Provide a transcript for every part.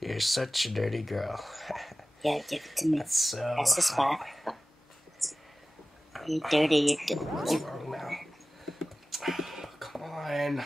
You're such a dirty girl. Yeah, give it to me. That's so. That's the spot. You're dirty. You're What's wrong now? Come on.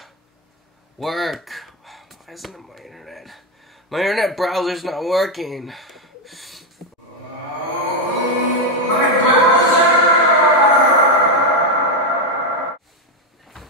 Work. Why isn't it my internet? My internet browser's not working.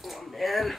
Oh man.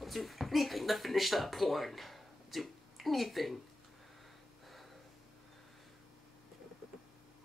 I'll do anything to finish that porn. I'll do anything.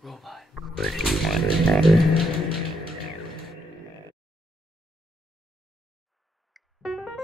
Robot.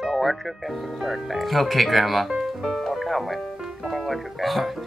So what you birthday? Okay, Grandma. Oh, tell me. Tell me what you get. Alright.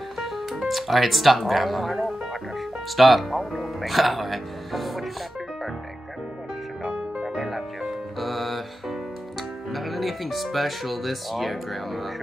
Alright, stop, Oh, I Grandma. don't want to stop. Stop. Make Alright. Tell me what you got for your birthday. Grandma wants to know. Grandma loves you. Uh, not anything special this year, Oh, Grandma.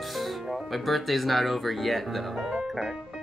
Sure. My birthday's not over yet, though. Okay.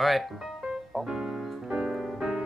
That's good. Well, Alright,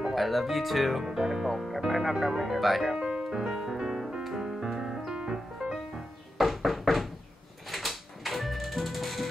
oh. I love you too. You gotta go. Grandma, not Grandma here. Bye.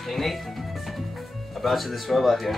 Hey Nathan, I brought you this robot here.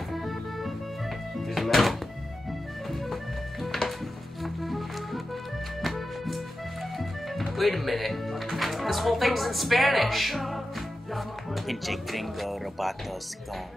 Here's a medal. Wait a minute. This whole thing's in Spanish. Pinche gringo robotos con.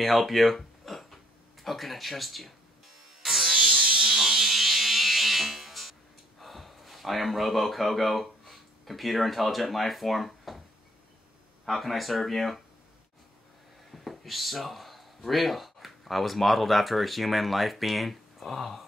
Me help you. How can I trust you? I am Robo Cogo, computer intelligent life form. How can I serve you? You're so real. I was modeled after a human life being. Oh,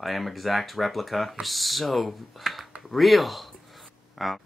I am exact replica. you're so real. Uh,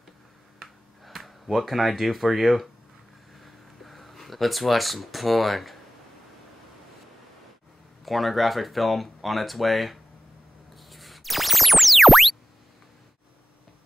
what can I do for you? Let's watch some porn. Pornographic film on its way.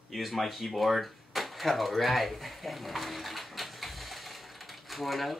Use my keyboard. Alright. Porno?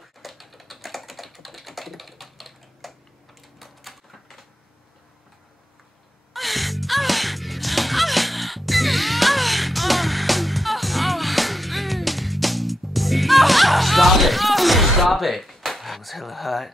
Stop it! That was hella hot.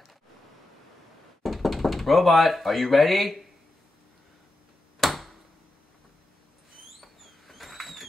Robot, are you ready?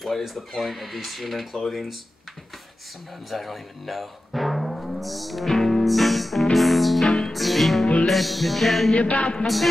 What is the point of these human clothings? Sometimes I don't even know. People, let me tell you about my best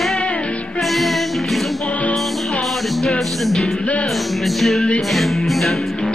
friend. He's a warm-hearted person who loved me till the end.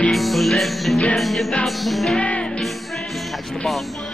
People, let me tell you about my best friend. Catch the ball.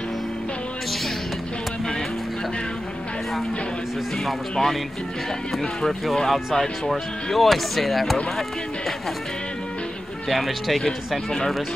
System not responding. New peripheral outside source. You always say that, robot. Damage taken to central nervous.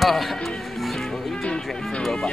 Uh, well, you're doing great for a robot.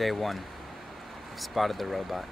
Day one. I've spotted the robot.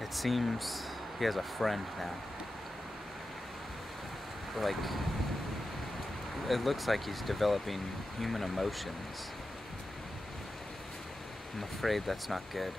It seems he has a friend now. Like, it looks like he's developing human emotions. I'm afraid that's not good,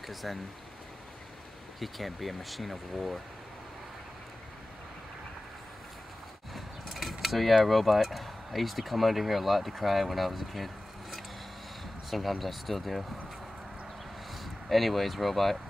because then he can't be a machine of war. So yeah, robot. I used to come under here a lot to cry when I was a kid. Sometimes I still do. Anyways, robot.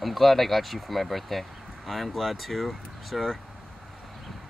I'm glad I got you for my birthday. I am glad too, sir.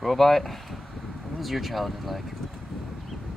Robot, what was your childhood like?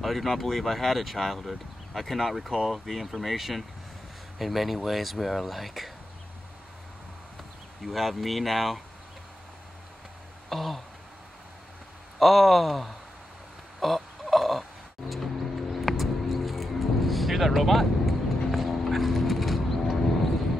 I do not believe I had a childhood. I cannot recall the information. In many ways, we are alike. You have me now. Oh. Oh. Oh. Hear that robot?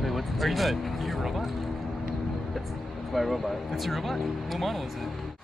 Wait, what's Are you the you a robot? It's my robot. It's your robot? What model is it?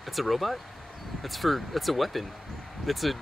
It's a robot? It's for it's a weapon. It's a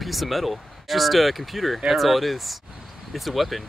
piece of metal. It's just a computer. That's all it is. It's a weapon.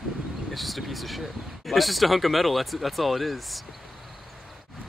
It's just a piece of shit. It's just a hunk of metal. That's that's all it is.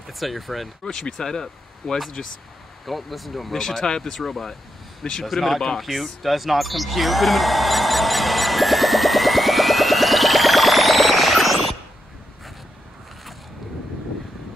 It's not your friend. Robot should be tied up. Why is it just? Don't listen to him, They robot. should tie up this robot. They should Does put him in a not box. compute. Does not compute. Put.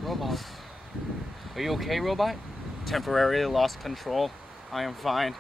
Robot. Are you okay, robot? Temporarily lost control. I am fine.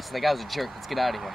So that guy was a jerk. Let's get out of here.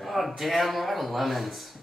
Oh damn, we're out of lemons.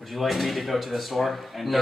Would you like me to go to the store and No.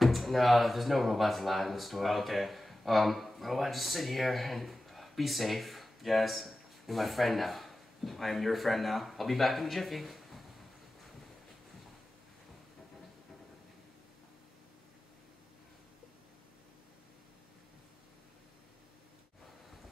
get some? No, there's no robots allowed in the store. Okay. Um, robot, just sit here and be safe. Yes, You're my friend now. I am your friend now. I'll be back in a jiffy.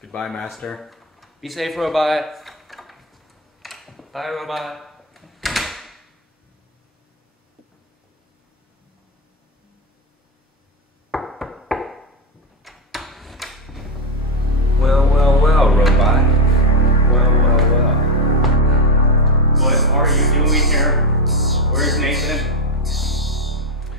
Goodbye, master. Be safe, robot. Bye, robot.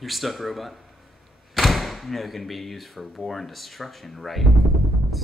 You're stuck, robot. You know it can be used for war and destruction, right?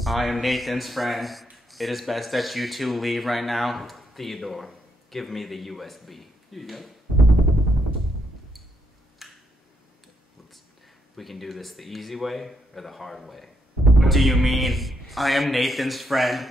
I am Nathan's friend. It is best that you two leave right now. Theodore, give me the USB. Here you go. Let's, we can do this the easy way or the hard way. What do you mean? I am Nathan's friend.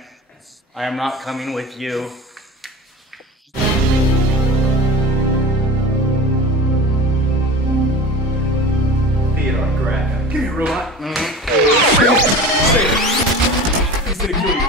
I am not coming with you. Robot. He's gonna kill you.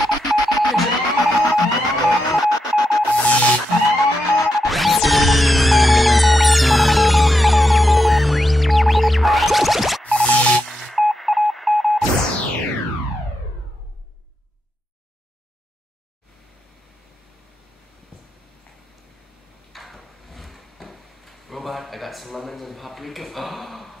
Robot, I got some lemons and paprika. Oh,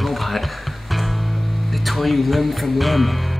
robot. They tore you limb from limb.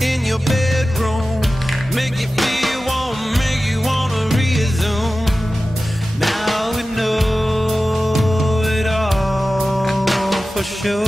In your bedroom. Make you feel sure.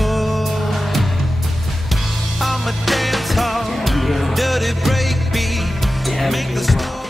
I'm a dance hall, dirty break beat. Damn Make the fall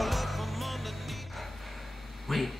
up from underneath. Wait,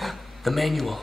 the manual.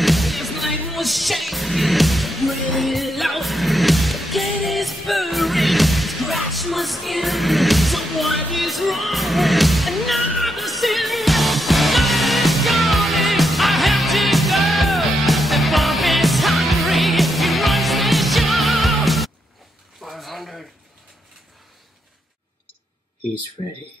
He's ready.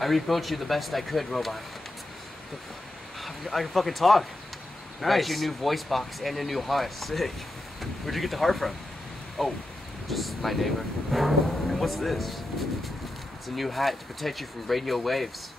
I rebuilt you the best I could, robot. I can fucking talk. I got you a new voice box and a new heart. Sick. Where'd you get the heart from? Oh, just my neighbor. And what's this? It's a new hat to protect you from radio waves.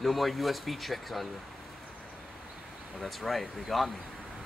No more USB tricks on you. Oh, that's right. They got me.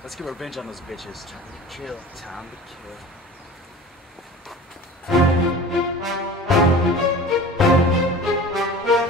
Let's get revenge on those bitches. Time to kill. Time to kill.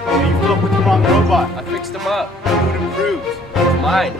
Hey, you fuck with the wrong robot. I fixed them up. And improved. It's mine.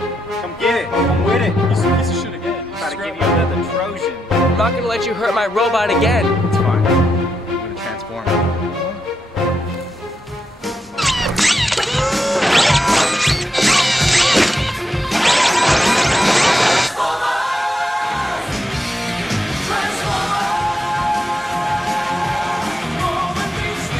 Gonna let you hurt my robot again. It's fine.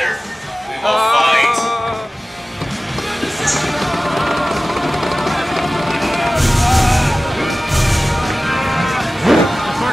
Together, we will fight.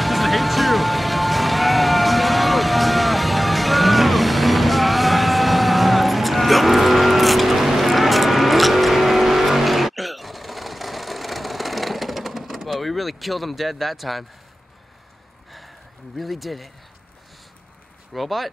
Doesn't hate you. Well, we really killed him dead that time. We really did it. Robot?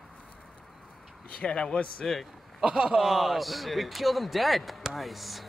Yeah, that was sick. Oh, oh shit. we killed him dead. Nice.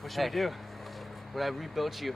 What should Hey. we do? When I rebuilt you,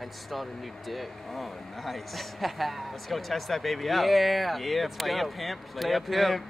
I installed a new dick. Oh, nice. Let's go test that baby out. Yeah, Yeah, let's play go. a pimp. Play, Play a a pimp.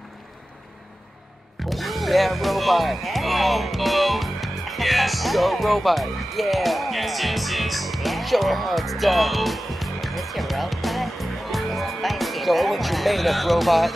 Yeah, robot. Oh, oh, yes. Go, robot. Yeah. Yes, yes, yes. Show him how it's done. This your robot? Spicy Show him what you made of, robot.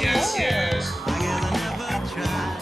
yes, yes.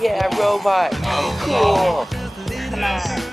Yeah, robot. Oh, cool. Come on.